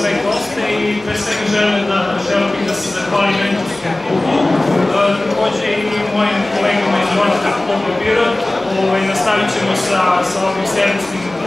sve goste i pre svega želim da, želim da se zahvalim mentorskom klubu, e, također i mojim kolegama iz Rotka Klubu Pirot. Ovaj, nastavit ćemo sa, sa ovim servisnim e,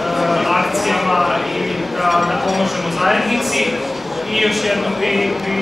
akcijama i da, da pomožemo zajednici. I još jednom bi, bi